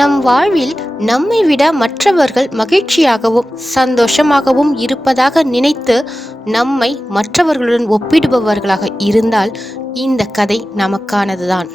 நம் வாழ்வில் நம்மை விட மற்றவர்கள் மகிழ்ச்சியாகவும் சந்தோஷமாகவும் இருப்பதாக நினைத்து நம்மை மற்றவர்களுடன் ஒப்பிடுபவர்களாக இருந்தால் இந்த கதை நமக்கானதுதான்.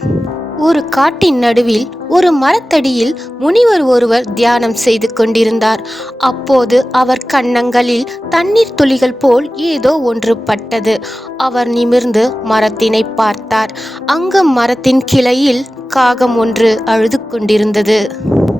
ஒரு காட்டின் நடுவில் ஒரு மரத்தடியில் முனிவர் ஒருவர் தியானம் செய்து கொண்டிருந்தார். அப்போது அவர் கன்னங்களில் தண்ணீர் துளிகள் போல் ஏதோ ஒன்று பட்டது. அவர் நிமிர்ந்து மரத்தினை பார்த்தார். அங்கு மரத்தின் கிளையில் காகம் ஒன்று அழுது கொண்டிருந்தது.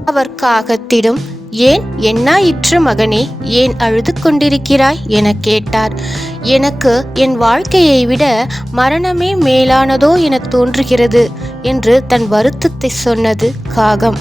அவர் காகத்திடம் ஏன் என்னாயிற்று மகனே? ஏன் அழுது கொண்டிருக்கிறாய்? என கேட்டார். எனக்கு என் வாழ்க்கையை விட மரணமே மேலானதோ என தோன்றுகிறது என்று தன் வருத்தத்தை சொன்னது காகம்.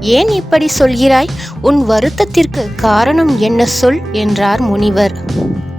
ஏன் இப்படி சொல்கிறாய்? உன் வருத்தத்திற்கு காரணம் என்ன சொல்? என்றார் முனிவர்.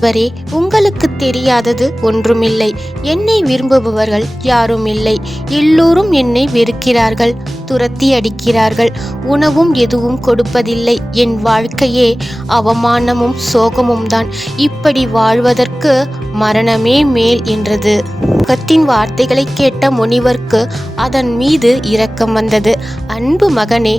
வரே உங்களுக்கு தெரியாதது ஒன்றுமில்லை. என்னை விரும்புபவர்கள் யாரும் இல்லை எல்லோரும் என்னை வெறுக்கிறார்கள் துரத்தி அடிக்கிறார்கள். உணவும் எதுவும் கொடுப்பதில்லை. என் வாழ்க்கையே அவமானமும் சோகமும் தான் இப்படி வாழ்வதற்கு மரணமே மேல் என்றது. முகத்தின் வார்த்தைகளை கேட்ட முனிவர்க்கு அதன் மீது இரக்கம் வந்தது. அன்பு மகனே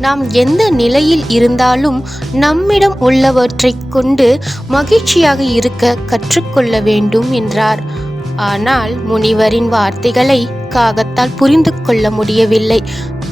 நாம் எந்த நிலையில் இருந்தாலும் நம்மிடம் உள்ளவற்றை கொண்டு மகிழ்ச்சியாக இருக்க கற்றுக்கொள்ள வேண்டும் என்றார். ஆனால் முனிவரின் வார்த்தைகளை காகத்தால் புரிந்து கொள்ள முடியவில்லை.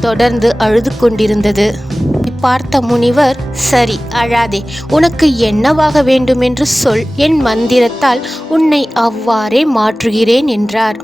தொடர்ந்து அழுது கொண்டிருந்தது. பார்த்த முனிவர் சரி அழாதே உனக்கு என்னவாக வேண்டுமென்று சொல் என் மந்திரத்தால் உன்னை அவ்வாறே மாற்றுகிறேன் என்றார்.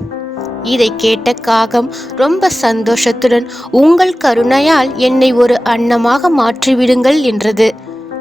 இதை கேட்ட காகம் ரொம்ப சந்தோஷத்துடன் உங்கள் கருணையால் என்னை ஒரு அன்னமாக மாற்றிவிடுங்கள் என்றது.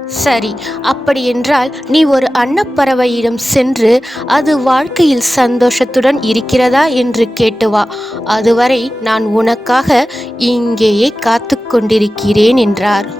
சரி அப்படியென்றால் நீ ஒரு அன்னப்பறவையிடம் சென்று அது வாழ்க்கையில் சந்தோஷத்துடன் இருக்கிறதா என்று கேட்டு வா. அதுவரை நான் உனக்காக இங்கேயே காத்து கொண்டிருக்கிறேன் என்றார்.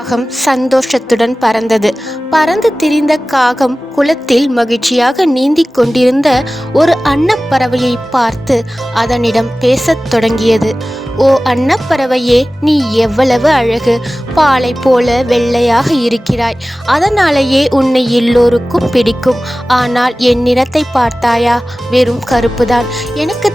காகம் சந்தோஷத்துடன் பறந்தது. பறந்து திரிந்த காகம் குளத்தில் மகிழ்ச்சியாக நீந்தி கொண்டிருந்த ஒரு அன்னப்பறவையை பார்த்து அதனிடம் பேசத் தொடங்கியது. ஓ அன்னப்பறவையே நீ எவ்வளவு அழகு! பாலை போல வெள்ளையாக இருக்கிறாய். அதனாலேயே உன்னை எல்லோருக்கும் பிடிக்கும். ஆனால் என் நிறத்தை பார்த்தாயா? வெறும் கருப்புதான். எனக்கு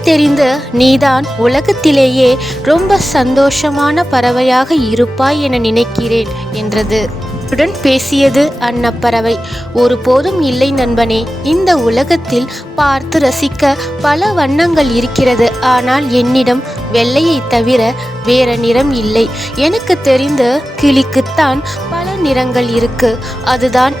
தெரிந்து நீதான் உலகத்திலேயே ரொம்ப சந்தோஷமான பறவையாக இருப்பாய் என நினைக்கிறேன். என்றது. உடன் பேசியது அன்னப்பறவை. ஒருபோதும் இல்லை நண்பனே இந்த உலகத்தில் பார்த்து ரசிக்க பல வண்ணங்கள் இருக்கிறது. ஆனால் என்னிடம் வெள்ளையை தவிர வேற நிறம் இல்லை. எனக்கு தெரிந்த கிளிக்குத்தான் பல நிறங்கள் இருக்கு. அதுதான்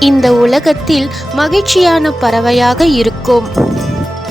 இந்த உலகத்தில் மகிழ்ச்சியான பறவையாக இருக்கும்.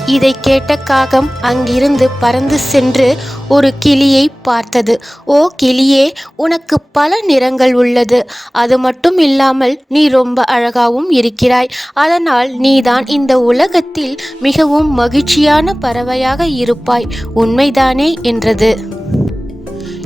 இதை கேட்ட காகம் அங்கிருந்து பறந்து சென்று ஒரு கிளியை பார்த்தது. ஓ கிளியே உனக்கு பல நிறங்கள் உள்ளது. அது மட்டும் இல்லாமல் நீ ரொம்ப அழகாகவும் இருக்கிறாய். அதனால் நீதான் இந்த உலகத்தில் மிகவும் மகிழ்ச்சியான பறவையாக இருப்பாய். உண்மைதானே? என்றது.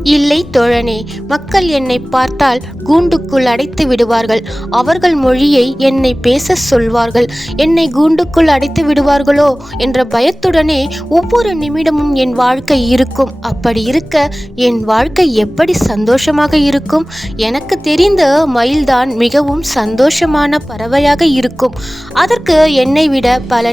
இல்லை தோழனே மக்கள் என்னை பார்த்தால் கூண்டுக்குள் அடைத்து விடுவார்கள். அவர்கள் மொழியை என்னை பேச சொல்வார்கள். என்னை கூண்டுக்குள் அடைத்து விடுவார்களோ என்ற பயத்துடனே ஒவ்வொரு நிமிடமும் என் வாழ்க்கை இருக்கும். அப்படி இருக்க என் வாழ்க்கை எப்படி சந்தோஷமாக இருக்கும்? எனக்கு தெரிந்த மயில்தான் மிகவும் சந்தோஷமான பறவையாக இருக்கும். அதற்கு என்னை விட பல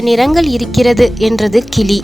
நிறங்கள் இருக்கிறது என்றது கிளி.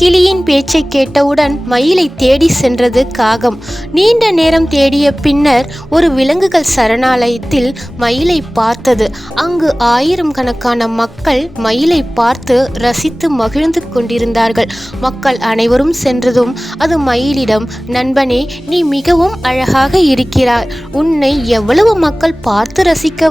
கிளியின் பேச்சை கேட்டவுடன் மயிலை தேடி சென்றது காகம். நீண்ட நேரம் தேடிய பின்னர் ஒரு விலங்குகள் சரணாலயத்தில் மயிலை பார்த்தது. அங்கு ஆயிரம் கணக்கான மக்கள் மயிலை பார்த்து ரசித்து மகிழ்ந்து கொண்டிருந்தார்கள். மக்கள் அனைவரும் சென்றதும் அது மயிலிடம் நண்பனே நீ மிகவும் அழகாக இருக்கிறாய். உன்னை எவ்வளவு மக்கள் பார்த்து ரசிக்க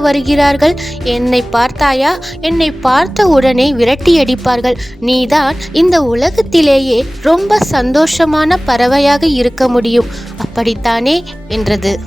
வருகிறார்கள்? என்னை பார்த்தாயா? என்னை பார்த்த உடனே விரட்டி அடிப்பார்கள் நீதான் இந்த உலகத்தில் உலகத்திலேயே ரொம்ப சந்தோஷமான பறவையாக இருக்க முடியும். அப்படித்தானே? என்றது.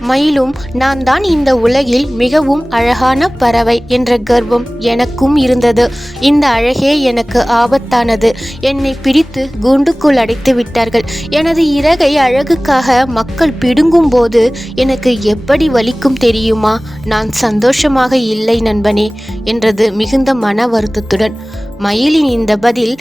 மயிலும் நான் தான் இந்த உலகில் மிகவும் அழகான பறவை என்ற கர்வம் எனக்கும் இருந்தது. இந்த அழகே எனக்கு ஆபத்தானது. என்னை பிடித்து கூண்டுக்குள் அடைத்து விட்டார்கள். எனது இறகை அழகுக்காக மக்கள் பிடுங்கும் போது எனக்கு எப்படி வலிக்கும் தெரியுமா? நான் சந்தோஷமாக இல்லை நண்பனே என்றது மிகுந்த மன வருத்தத்துடன். மயிலின் இந்த பதில்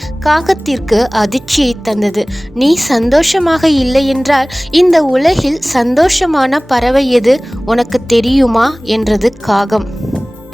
காகத்திற்கு அதிர்ச்சியை தந்தது. நீ சந்தோஷமாக இல்லை என்றால் இந்த உலகில் சந்தோஷமான பறவை எது? உனக்கு தெரியுமா? என்றது காகம்.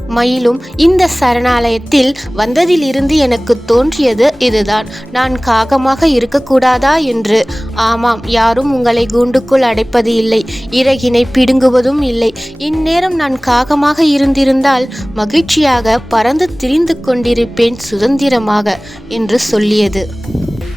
மயிலும் இந்த சரணாலயத்தில் வந்ததிலிருந்து எனக்கு தோன்றியது இதுதான். நான் காகமாக இருக்கக்கூடாதா என்று. ஆமாம் யாரும் உங்களை கூண்டுக்குள் அடைப்பது இல்லை. இறகினை பிடுங்குவதும் இல்லை. இந்நேரம் நான் காகமாக இருந்திருந்தால் மகிழ்ச்சியாக பறந்து திரிந்து கொண்டிருப்பேன் சுதந்திரமாக என்று சொல்லியது.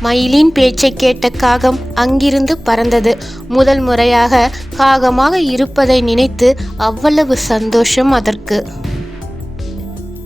மயிலின் பேச்சை கேட்ட காகம் அங்கிருந்து பறந்தது. முதல் முறையாக காகமாக இருப்பதை நினைத்து அவ்வளவு சந்தோஷம் அதற்கு.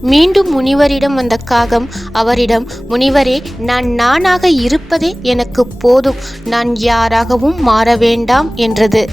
மீண்டும் முனிவரிடம் வந்த காகம் அவரிடம் முனிவரே நான் நானாக இருப்பதே எனக்கு போதும். நான் யாராகவும் மாற வேண்டாம் என்றது.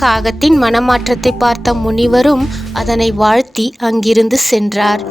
காகத்தின் மனமாற்றத்தை பார்த்த முனிவரும் அதனை வாழ்த்தி அங்கிருந்து சென்றார்.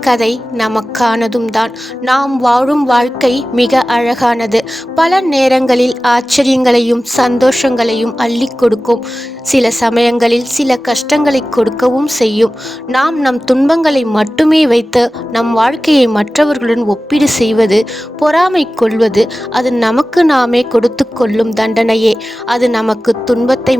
கதை நமக்கானதும் தான். நாம் வாழும் வாழ்க்கை மிக அழகானது. பல நேரங்களில் ஆச்சரியங்களையும் சந்தோஷங்களையும் அள்ளி கொடுக்கும். சில சமயங்களில் சில கஷ்டங்களை கொடுக்கவும் செய்யும். நாம் நம் துன்பங்களை மட்டுமே வைத்து நம் வாழ்க்கையை மற்றவர்களுடன் ஒப்பீடு செய்வது பொறாமை கொள்வது அது நமக்கு நாமே கொடுத்து கொள்ளும் தண்டனையே. அது நமக்கு துன்பத்தை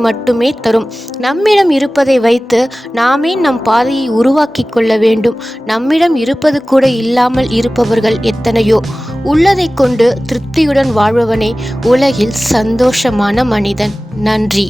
மட்டுமே தரும். நம்மிடம் இருப்பதை வைத்து நாமே நம் பாதையை உருவாக்கி கொள்ள வேண்டும். நம்மிடம் இருப்பது கூட இல்லாமல் இருப்பவர்கள் எத்தனையோ. உள்ளதை கொண்டு திருப்தியுடன் வாழ்பவனே உலகில் சந்தோஷமான மனிதன். நன்றி.